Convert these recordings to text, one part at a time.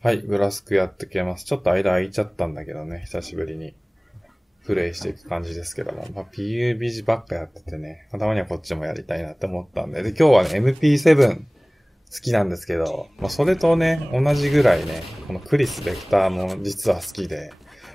はい、ブラスクやってきます。ちょっと間空いちゃったんだけどね、久しぶりに。プレイしていく感じですけども。まあ、PUBG ばっかやっててね、たまにはこっちもやりたいなって思ったんで。で、今日はね、MP7 好きなんですけど、まあ、それとね、同じぐらいね、このクリス・ベクターも実は好きで、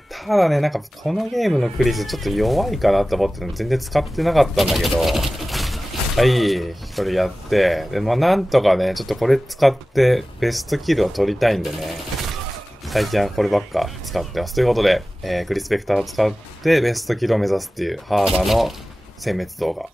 ただね、なんかこのゲームのクリスちょっと弱いかなって思って全然使ってなかったんだけど、はい、一人やって、で、まあ、なんとかね、ちょっとこれ使ってベストキルを取りたいんでね、最近はこればっか使ってます。ということで、えー、クリスペクターを使ってベストキルを目指すっていうハーバーの殲滅動画。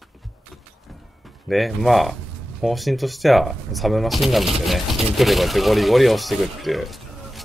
で、まあ、方針としては、サブマシンガンでね、近距離こうやってゴリゴリ押していくっていう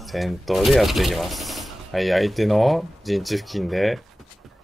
戦闘でやっていきます。はい、相手の陣地付近で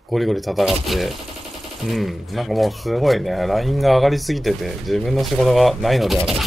ゴリゴリ戦って、うん、なんかもうすごいね、ラインが上がりすぎてて、自分の仕事がないのではないか。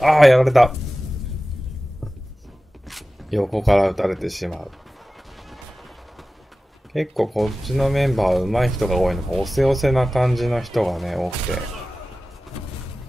ああ、やられた。横から撃たれてしまう。結構こっちのメンバー上手い人が多いのか、押せ押せな感じの人がね、多くて。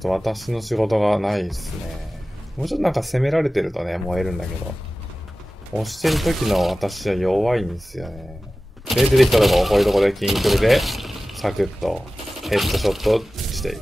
と私の仕事がないですね。もうちょっとなんか攻められてるとね、燃えるんだけど。押してる時の私は弱いんですよね。で、出てきたとこ、こういうとこで近距離で、サクッとヘッドショットしていく。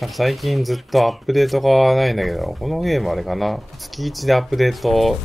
なんか最近ずっとアップデートがないんだけど、このゲームあれかな？月1でアップデート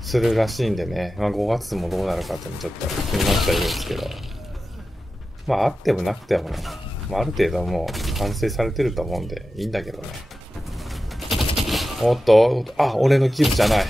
するらしいんでね。まあ5月もどうなるかっていうのちょっと気になってはいるんですけど。まああってもなくてもね。まあある程度もう完成されてると思うんでいいんだけどね。おっと、あ、俺のキルじゃない。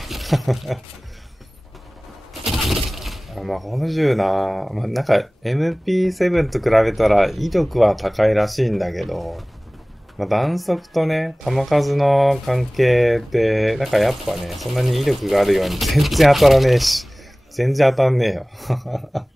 まあ、この銃な、まあ、なんか MP7 と比べたら威力は高いらしいんだけど、まあ、弾速とね、弾数の関係で、なんかやっぱね、そんなに威力があるように全然当たらねえし、全然当たんねえよ。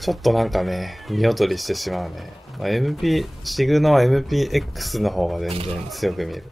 ちょっとなんかね、見劣りしてしまうね。まあ、MP、シグの MPX の方が全然強く見える。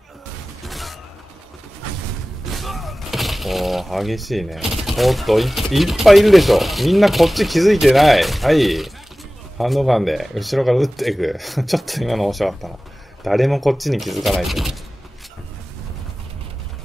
おー、激しいね。おっとい、いっぱいいるでしょ。みんなこっち気づいてない。はい。ハンドガンで後ろから撃っていく。ちょっと今の面白かったな。誰もこっちに気づかないと。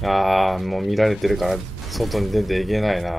あー、もう見られてるから外に出ていけないな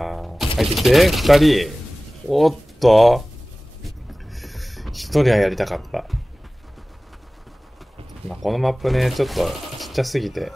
入ってきて、二人。おっと。一人はやりたかった。まあ、このマップね、ちょっとちっちゃすぎて、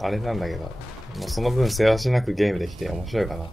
あれなんだけど。まあ、その分、せわしなくゲームできて面白いかな。ま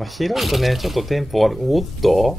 あ、広いとね、ちょっとテンポ悪い。おっと？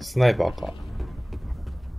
スナイパーか。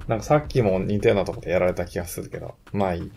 なんかさっきも似たようなとこでやられた気がするけど。まあいい。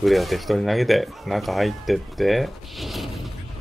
グレーを適当に投げて、中入ってって、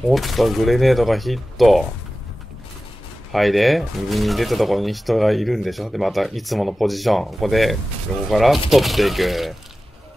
おっと、グレネードがヒット。はいで、右に出たところに人がいるんでしょ？で、また、いつものポジション。ここで、横から取っていく。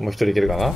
もう一人いけるかな？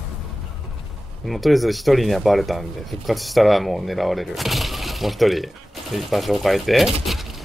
もうとりあえず一人にはバレたんで、復活したらもう狙われる。もう一人、場所を変えて、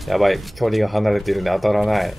やばい、距離が離れてるんで当たらない。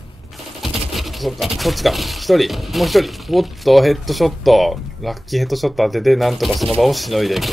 そっか、そっちか。一人、もう一人。おっと、ヘッドショット。ラッキーヘッドショット当てて、なんとかその場をしのいでいく。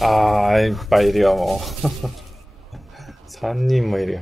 あー、いっぱいいるよ、もう。三人もいるよ。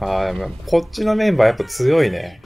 あー、こっちのメンバーやっぱ強いね。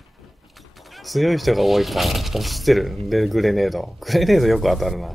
強い人が多いから、押してる。で、グレネード。グレネードよく当たるな。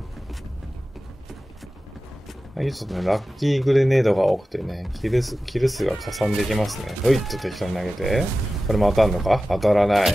はい、ちょっとね、ラッキーグレネードが多くてね、キル数、キル数が加算できますね。ほいっと適当に投げて。これも当たんのか？当たらない。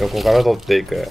横から取っていく。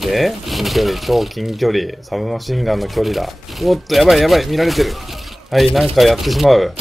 で、近距離、超近距離、サブマシンガンの距離だ。おっと、やばいやばい、見られてる。はい、なんかやってしまう。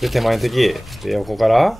で、手前的。で、横から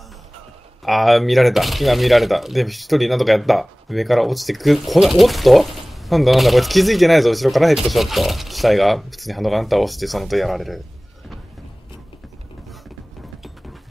あー、見られた。今見られた。でも、一人なんとかやった。上から落ちてく。こな、おっと？なんだなんだ、こいつ気づいてないぞ、後ろからヘッドショット。死体が普通にハンドガンターを押して、そのとやられる。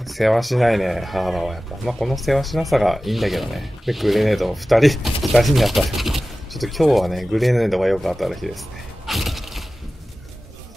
世話しないね、ハーバーはやっぱ。まあ、この世話しなさがいいんだけどね。で、グレネード二人、二人に当た。ちょっと今日はね、グレネードがよく当たる日ですね。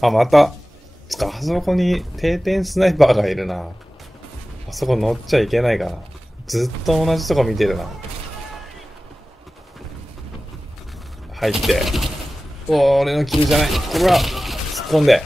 あ、また。つか、あそこに定点スナイパーがいるな。あそこ乗っちゃいけないかな。ずっと同じとこ見てるな。入って。おー、俺のキルじゃない。これは、突っ込んで。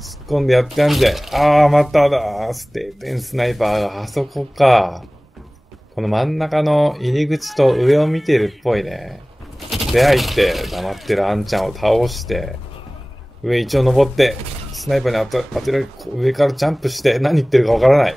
突っ込んでやってやんで。あー、まただー。ステーテンスナイパーがあそこか。この真ん中の入り口と上を見てるっぽいね。出会いって黙ってるあんちゃんを倒して、上一応登って、スナイパーに当てる、上からジャンプして、何言ってるかわからない。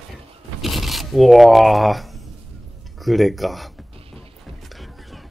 うわー。グレか。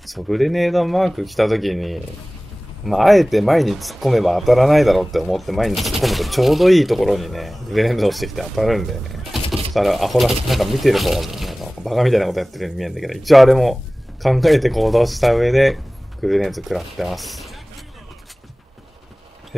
そう、グレネードマーク来た時に、まあ、あえて前に突っ込めば当たらないだろうって思って前に突っ込むとちょうどいいところにね、グレネードしてきて当たるんだよね。そしたらアホな、なんか見てる方も、なんかバカみたいなことやってるように見えるんだけど、一応あれも考えて行動した上で、グレネード食らってます。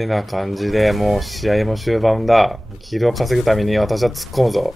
てな感じで、もう試合も終盤だ。キルを稼ぐために私は突っ込むぞ。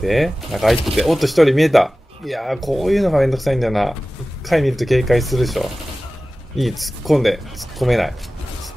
で、中入ってて、おっと一人見えた。いやー、こういうのがめんどくさいんだよな。一回見ると警戒するでしょ。いい、突っ込んで、突っ込めない。突っ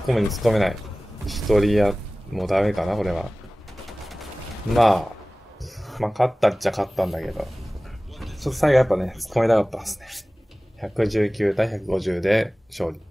込めに突っ込めない。一人や、もうダメかな、これは。まあ、まあ、勝ったっちゃ勝ったんだけど。ちょっと最後やっぱね、突っ込めたかったですね。119対150で勝利。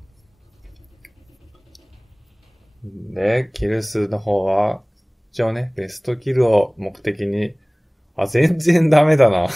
で、キル数の方は、一応ね、ベストキルを目的に、あ、全然ダメだな。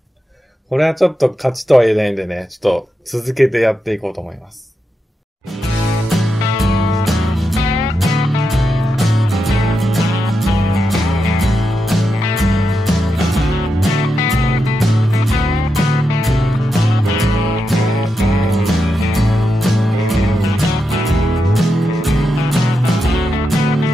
これはちょっと勝ちとは言えないんでね、ちょっと続けてやっていこうと思います。